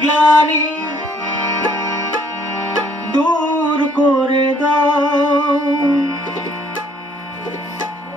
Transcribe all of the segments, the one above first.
গ্লানি দূর করে দাও।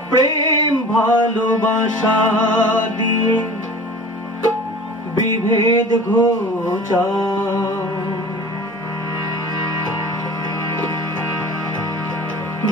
প্রেম ভালোবাসা দিয়ে বিভেদ ঘোচা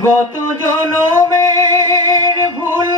গত জনমের ভুল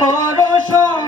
পর সংশোধন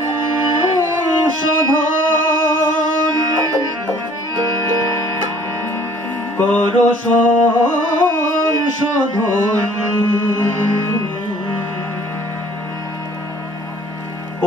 কর সংশোধন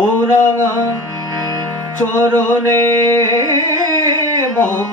ওরাঙা চরণে মম।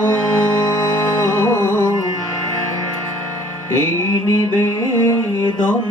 এই নিবেদন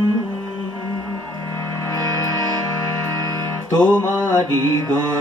তোমারি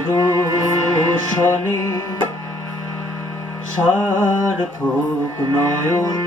দর্শনে সার্থক নয়ন।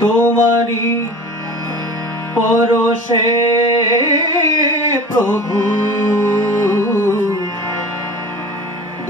তোমারি পরশে প্রভু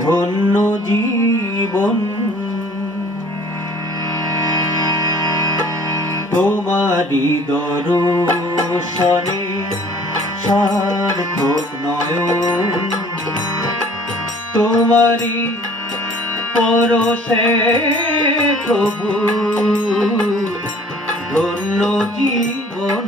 ধন্য জীবন তোমারি দর্শনে সার্থক নয়ন। তোমারি পরশে প্রভু ধন্য জীবন।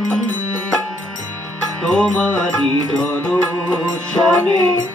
তোমারি দর্শনে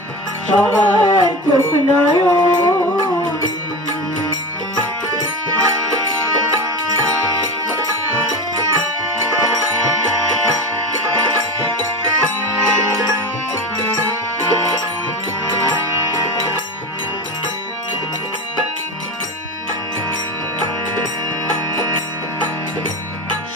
সার্থক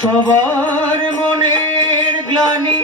সবার মনের গ্লানি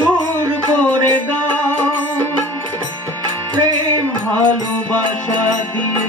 দূর করে দাও। প্রেম ভালোবাসা দিয়ে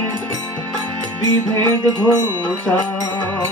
বিভেদ ঘোচাও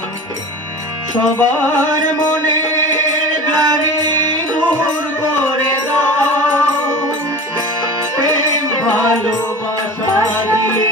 সবার মনের গ্লানি দূর করে দাও। প্রেম ভালোবাসা দিয়ে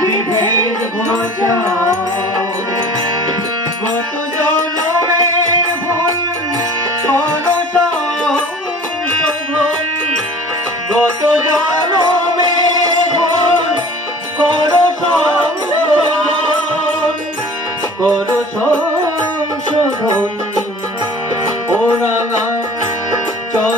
বিভেদ ঘোচাও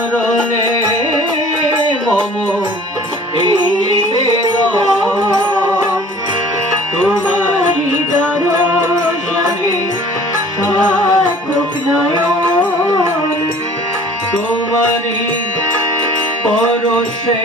চরণে মম তোমারি দর্শনে নয়ন। তোমারি পরশে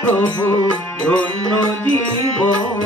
প্রভু ধন্য জীবন।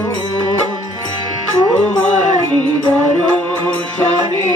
তোমারি দর্শনে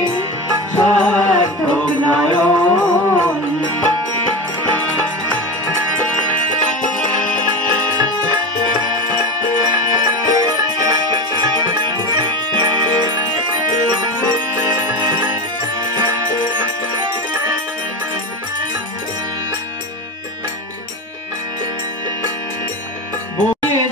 সার্থক নয়ন।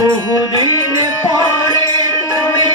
বহুদিন পরে তুমি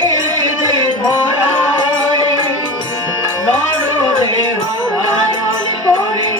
এলে যে ধরায়। নর দেহ ধারণ করে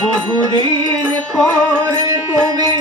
বহুদিন পরে তুমি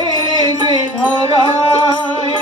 এলে যে ধরায়।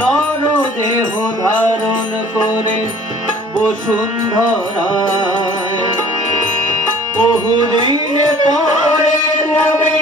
নর দেহ ধারণ করে বসুন্ধরায় বহুদিন পরে তুমি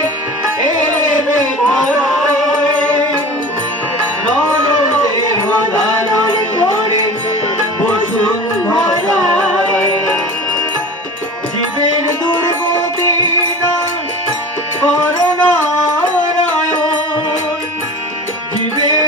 এলে ধরায় নর দেহ ধারণ করে বসুন্ধরায় জীবের দুর্গতি না করুণারায়ণ জীবের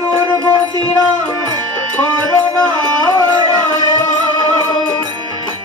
দুর্গতি না করুণারায়ণ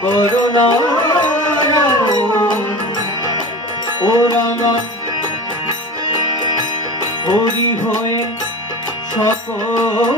করুণারায়ণ ওরাঙা হরি হয়ে সকল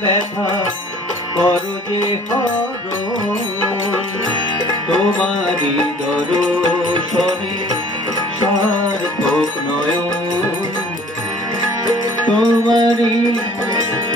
ব্যথা করো যে হরণ। তোমারি দর্শনে সার্থক নয়ন। তোমারি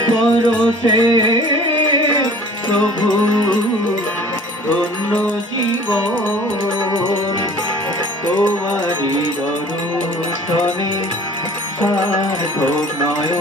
পরশে প্রভু ধন্য জীবন। দর্শনে সার্থক নয়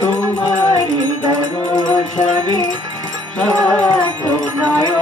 তোমারি দর্শনে সার্থক নয়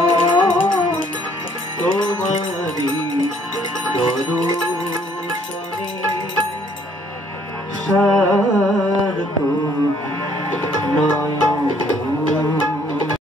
তোমারি দর্শনে সার্থক